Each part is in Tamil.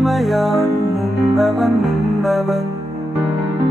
மேன்மையான் முன்னவன் முன்னவன்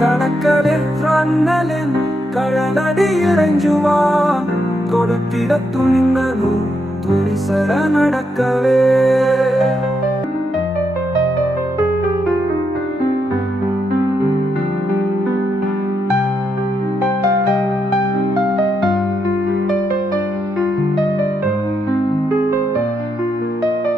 கணக்கலில் ரன்னலின் கழலடி இறைஞ்சுவான் கொடுத்திட துணிந்தது துரிசர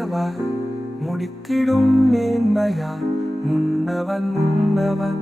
இனியவாய் முடித்திடும் மேன்மையார் முன்னவன் முன்னவன்.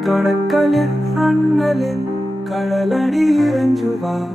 கடற்கலில் அண்ணலில் கடலடி இறஞ்சுவான்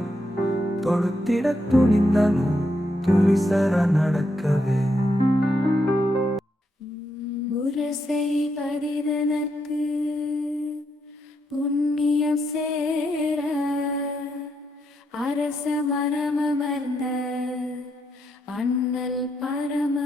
தொடுத்திட துணிந்தனு? துளிசர நடக்கவே. முரசை பதிதனற்கு புண்ணியம் சேர அரச மரமமர்ந்த அண்ணல் பரம.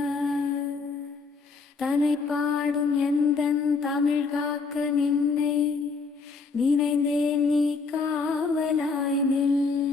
தனை பாடும் எந்தன் தமிழ் காக்க நின்னை. நினைந்தேன் நீ காவலாய் நில்.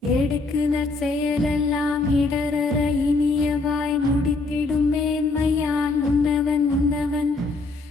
எடுக்குனர் செயலெல்லாம் இடரற இனியவாய் முடித்திடும் மேன்மையான் உன்னவன் உன்னவன்.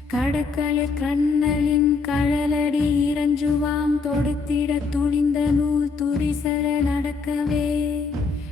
கடற்களில் கண்ணலின் கழலடி இறஞ்சுவாம் தொடுத்திட துணிந்த நூல் துரிசர நடக்கவே.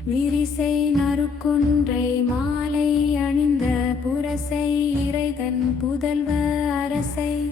விரிசை நறுக்குன்றை மாலை அணிந்த புரசை இறைதன் புதல்வ அரசை.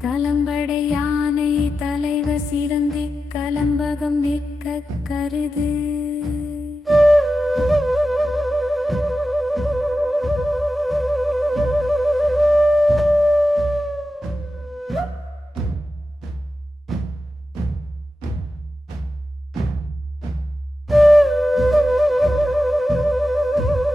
கலம்படை யானை தலைவ சிறந்தி கலம்பகம் நிற்க கருது.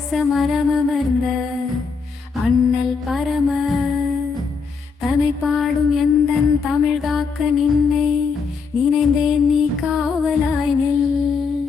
அரச மரமர்ந்த அண்ணல் பரம. தனை பாடும் எந்தன் தமிழ் காக்க நின்னை நினைந்தேன் நீ காவலாய் நில்.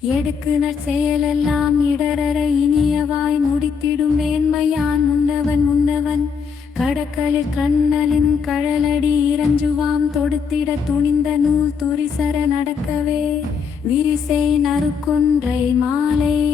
எடுக்குனர் செயலெல்லாம் இடரற இனியவாய் முடித்திடும் மேன்மையான் முன்னவன் முன்னவன். கடற்களில் கண்ணலின் கழலடி இறஞ்சுவாம் தொடுத்திட துணிந்த நூல் துரிசர நடக்கவே. விரிசை நறுக்கொன்றை மாலை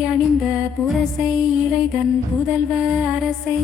புரசை இறைதன் புதல்வ அரசை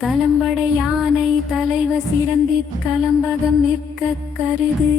கலம்படை யானை தலைவ சிறந்தி கலம்பகம் நிற்க கருது.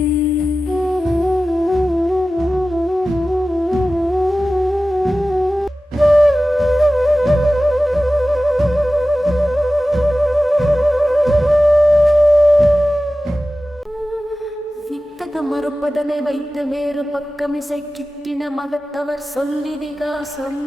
மறுப்பதனை வைத்து வேறு பக்கம் இசை கிட்டின மகத்தவர் சொல்லி விகாசம்.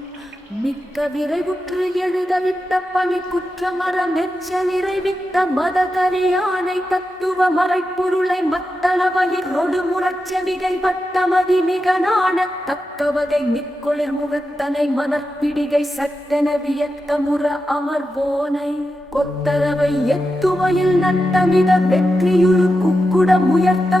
மிக்க விரைவுற்று எழுதவிட்ட பணி குற்றமரம் நெச்ச நிறைவித்த மதகரியானை தத்துவ மறைப்பொருளை மத்தளவையில் ஒடு முரச்செவிகை பட்டமதி மிக நாண தக்க வகை நிற்குளிர் முகத்தனை மனப்பிடிகை சட்டென வியத்த முற அமர்வோனை. கொத்தரவை எத்துவையில் நட்டமித வெற்றியுழு குக்குடம் உயர்த்த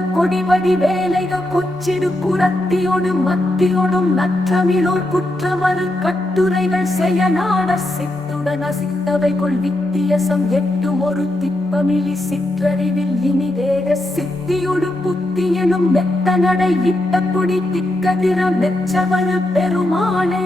கொடிவடி வேலைக கொச்சிடு குரத்தியோடு மத்தியோடும் நற்றமிழோர் குற்றமறு கட்டுரைகள் செய்ய நாட சித்துடன் அசித்தவை கொள் வித்தியசம் எட்டும் ஒரு திப்பமிழி சிற்றறிவில் இனிதேக சித்தியொடு புத்தி எனும் மெத்த நடை இட்ட குடி திக்கதிர மெச்சவனு பெருமானே.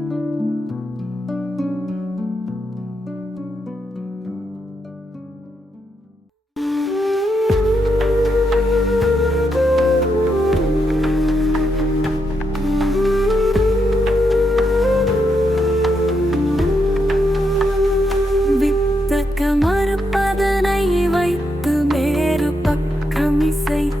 மறுப்பதனை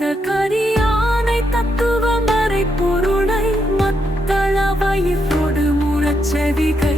உலக கரியானை தத்துவ மறை பொருளை மத்தளவையில் தொடு முறச்செவிகள்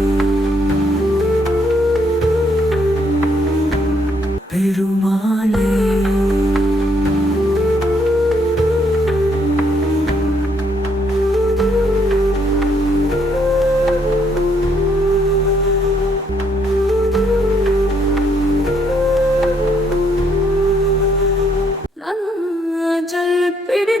baby, baby.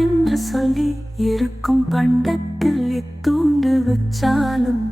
என்று சொல்லி இருக்கும் பண்டத்தில் இத்தூண்டு வச்சாலும்?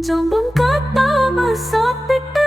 ஜொம்பும் காட்டாம சாப்பிட்டு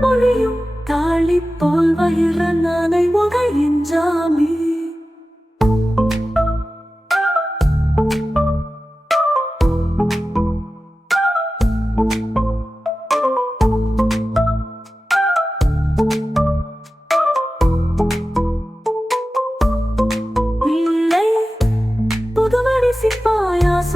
பொழியும் தாளி போல் வயிறு நானை உகையின் ஜாமி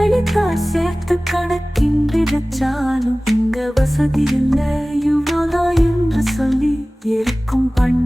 கழித்தா சேர்த்து கணக்கின்றிருச்சாலும் இங்க வசதி இல்லை இவ்வளோதான் என்று சொல்லி இருக்கும் பண்.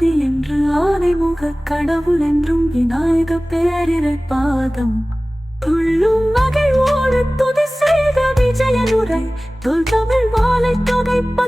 ஆதி என்று ஆனைமுக கடவுள் என்றும் விநாயக பேரிரை பாதம். துள்ளும் மகிழ்வோடு துதி செய்த விஜயனுரை தொல் தமிழ் மாலை தொகைப்ப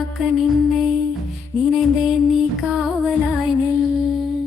காக்க நின்னை நினைந்தேன் நீ காவலாய் நில்.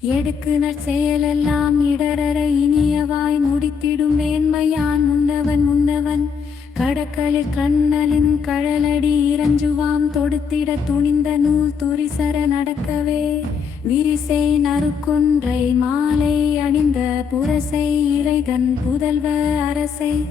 எடுக்கு நற்செயலெல்லாம் இடரற இனியவாய் முடித்திடும் மேன்மையான் முன்னவன் முன்னவன். கடற்களில் கண்ணலின் கழலடி இறஞ்சுவாம் தொடுத்திட துணிந்த நூல் துரிசர நடக்கவே. விரிசை நறுக்குன்றை மாலை அணிந்த புரசை இறைகன் புதல்வ அரசை.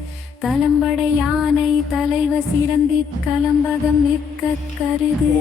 தலம்படையானை தலைவ சிறந்தி கலம்பகம் நிற்க கருது.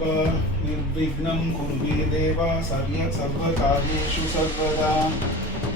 सर्व निर्विघ्नं कुर्वे देव, सर्य सर्वकार्येषु सर्वदा।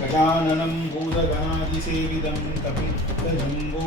गजाननं भूतगणादिसेविदं कपितजम्बो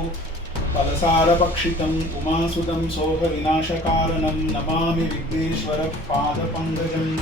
फलसारपक्षितं उमासुदं सोहविनाशकारणं नमामि विघ्नेश्वरपादपङ्कजम्।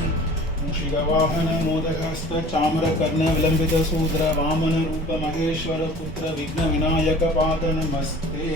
मूषिकवाहनमोदहस्तचाम्रकर्णविलम्बितशूद्रवामनरूपमहेश्वरपुत्रविघ्नविनायकपादनमस्ते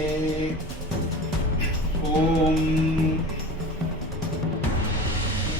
ॐ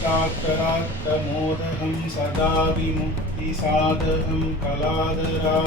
काकरात्तमोदहं सदा विमुक्तिसादहं कलादरावदंसहं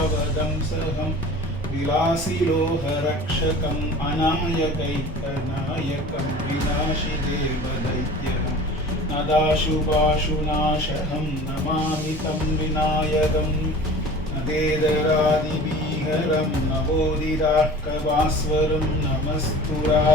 विलासिलोहरक्षकम् अनायकैकनायकं विनाशिदेवदैत्यहम् नदाशुभाशुनाशहं नमामि तं विनायकं नदेदरादिबीहरं नवोदिरार्कभास्वरं नमस्तुरादिनिर्झरम्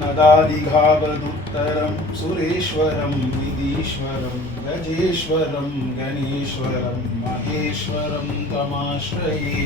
नदादिघावदुत्तरं सुरेश्वरं विधीश्वरं गजेश्वरं गणेश्वरं महेश्वरं तमाश्रये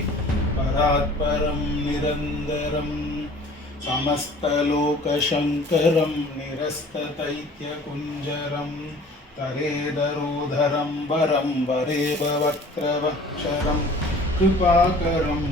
परात्परं निरन्तरम् समस्तलोकशङ्करं निरस्तदैत्यकुञ्जरं तरेदरोधरं वरं वरेव वक्त्रवक्षरं कृपाकरं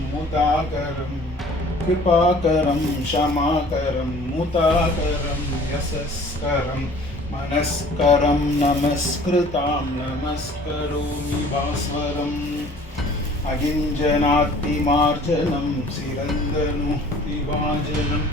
கிருபாகரம் ஷமாகரம் மூதாகரம் யசஸ்கரம் மனஸ்கரம் நமஸ்கிருதாம் நமஸ்கரோமி பாஸ்வரம் அகிஞ்சனாத்திமார்ஜனம் சிறந்த நுக்திவாஜனம்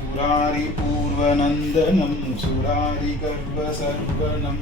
புராரி பூர்வநந்தனம் சுராரி கர்வசர்வனம்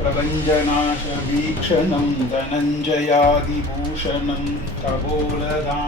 प्रभञ्जनाशवीक्षणं धनञ्जयादिभूषणं खगोलदानवारणं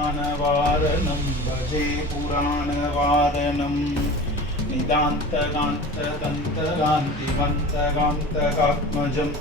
भजे पुराणवारणम् निदान्तकान्ततन्तकान्तिमन्तकान्तकात्मजम्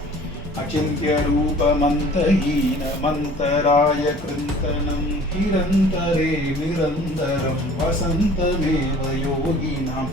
अचिन्त्यरूपमन्तहीनमन्तराय कृन्तनं हिरन्तरे निरन्तरं वसन्तमेव योगिनां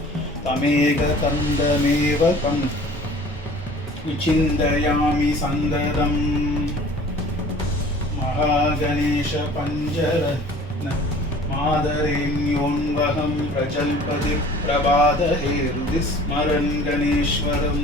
तमेकतन्दमेव तं विचिन्तयामि सन्ददम् महागणेशपञ्जरत्न मादरेण्योन्वहं प्रजल्पति प्रबादहेरुदिस्मरन् गणेश्वरम्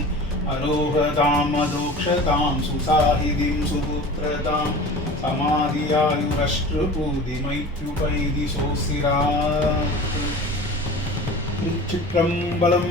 अरोहतामदोक्षतां सुसाहिदिं सुपुत्रतां समाधियायुरष्ट्रुपूदिमैत्युपैदि सोऽसिरात् திருச்சிற்றம்பலம்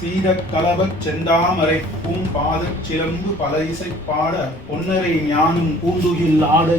சீதக்கலவச் செந்தாமரை பூம்பாதச் சிலம்பு பல இசை பாட பொன்னரை ஞானம் பூந்துகில் ஆடை.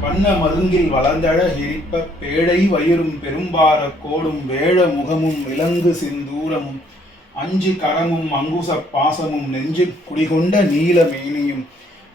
வண்ண மருங்கில் வளர்ந்தழ எரிப்ப பேழை வயிறும் பெரும்பார கோடும் வேழ முகமும் விலங்கு சிந்தூரமும் அஞ்சு கரமும் அங்குச பாசமும் நெஞ்சு குடிகொண்ட நீல மேனியும்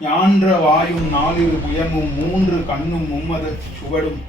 ஞான்ற வாயும் நாலிரு புயமும் மூன்று கண்ணும் மும்மத சுவடும்.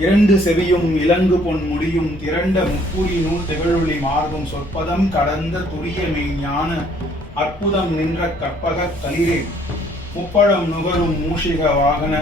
இரண்டு செவியும் இலங்கு பொன் முடியும் திரண்ட முப்புரி நூல் திகழொளி மார்பும் சொற்பதம் கடந்த துரிய மெய்ஞான அற்புதம் நின்ற கற்பக களிரே முப்பழம் நுகரும் மூஷிக வாகன.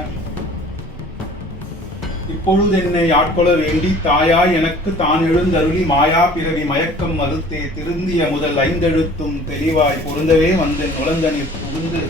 இப்பொழுது என்னை ஆட்கொள்ள வேண்டி தாயாய் எனக்கு தான் எழுந்தருளி மாயா பிறவி மயக்கம் மறுத்தே திருந்திய முதல் ஐந்தெழுத்தும் தெளிவாய் பொருந்தவே வந்து நுழந்தனில் புகுந்து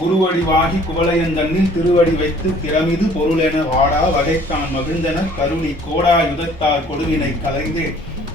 குருவடிவாகி குவளையந்தன்னில் திருவடி வைத்து திறமிது பொருளென வாடா வகைத்தான் மகிழ்ந்தன கருணி கோடா யுதத்தார் கொடுவினை கலைந்தே.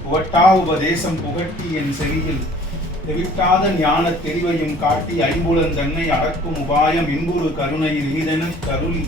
உவட்டா உபதேசம் புகட்டி என் செவியில். தெவிட்டாத ஞான தெரிவையும் காட்டி ஐம்புலன் தன்னை அடக்கும் உபாயம் இன்புறு கருணையில் ஈதன கருளி.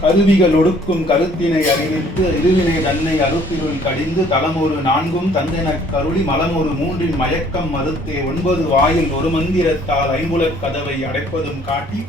கருவிகள் ஒடுக்கும் கருத்தினை அறிவித்து இருவினை தன்னை அறுத்திருள் கடிந்து தலமொரு நான்கும் தந்தெனக் கருளி மலமொரு மூன்றின் மயக்கம் மறுத்தே ஒன்பது வாயில் ஒரு மந்திரத்தால் ஐம்புலக் கதவை அடைப்பதும் காட்டி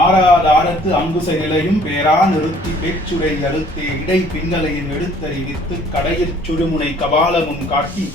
ஆறாதாரத்து அங்குச நிலையும் பேரா நிறுத்தி பேச்சுரை அறுத்தே இடை பின்னலையின் எடுத்தறிவித்து கடையிற் சுழுமுனை கபாலமும் காட்டி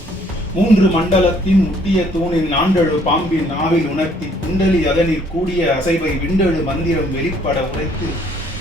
மூன்று மண்டலத்தின் முட்டிய தூணின் நாண்டழு பாம்பின் நாவில் உணர்த்தி குண்டலி அதனில் கூடிய அசைவை விண்டழு மந்திரம் வெளிப்பட உரைத்து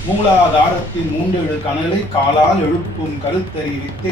மூலாதாரத்தின் மூன்று கனலை காலால் எழுப்பும் கருத்தறிவித்து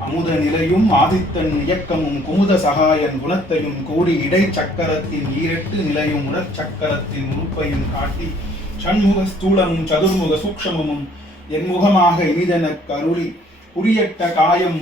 அமுத நிலையும் ஆதித்தன் இயக்கமும் குமுத சகாயன் குணத்தையும் கூடி இடை சக்கரத்தின் ஈரெட்டு நிலையும் உடற்சக்கரத்தின் உறுப்பையும் காட்டி சண்முக ஸ்தூலமும் சதுர்முக சூக்ஷமமும் என்முகமாக இனிதனக் கருளி குறியட்ட காயம்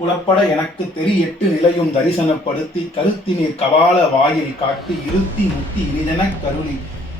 புலப்பட எனக்கு தெரி எட்டு நிலையும் தரிசனப்படுத்தி கருத்தினீர் கவால வாயில் காட்டி இருத்தி முத்தி இனிதெனக் கருளி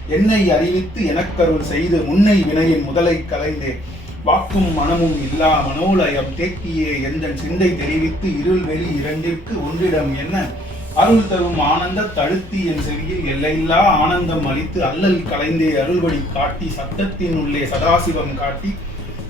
என்னை அறிவித்து எனக்கருள் செய்து முன்னை வினையின் முதலை கலைந்தே. வாக்கும் மனமும் இல்லா மனோலயம் தேக்கியே எந்தன் சிந்தை தெரிவித்து இருள் வெளி இரண்டிற்கு ஒன்றிடம் என்ன? அருள் தரும் ஆனந்த தழுத்தி என் செவியில் எல்லையில்லா ஆனந்தம் அளித்து அல்லல் கலைந்தே அருள்வழி காட்டி சத்தத்தின் உள்ளே சதாசிவம் காட்டி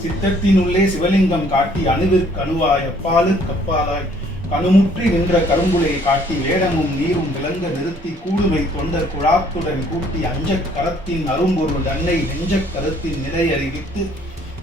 சித்தத்தினுள்ளே சிவலிங்கம் காட்டி அணுவிற்கணுவாய் அணுவாய் அப்பாலுக்கு கணுமுற்றி நின்ற கரும்புலையை காட்டி வேடமும் நீரும் விளங்க நிறுத்தி கூடுமை தொண்டர் குழாத்துடன் கூட்டி அஞ்சக் கரத்தின் அரும்பொருள் தன்னை நெஞ்சக் கருத்தின் நிலை அறிவித்து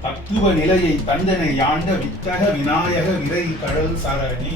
தத்துவ நிலையை தந்தனை யாண்ட வித்தக விநாயக விரை கடல் சரணி.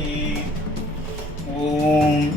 ஓம்.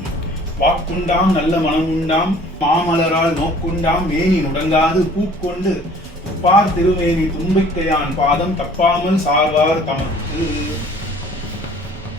வாக்குண்டாம் நல்ல மனமுண்டாம் மாமலரால் நோக்குண்டாம் மேனி நுடங்காது பூக்கொண்டு துப்பார் திருமேனி தும்பிக்கையான் பாதம் தப்பாமல் சார்வார் தமக்கு.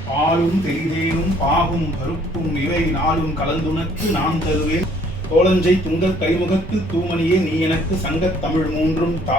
பாலும் தெளிதேனும் பாகும் பருப்பும் இவை நாளும் கலந்துனக்கு நான் தருவேன். தோளஞ்சை துங்கக் கைமுகத்து தூமணியே நீ எனக்கு சங்கத் தமிழ் மூன்றும் தா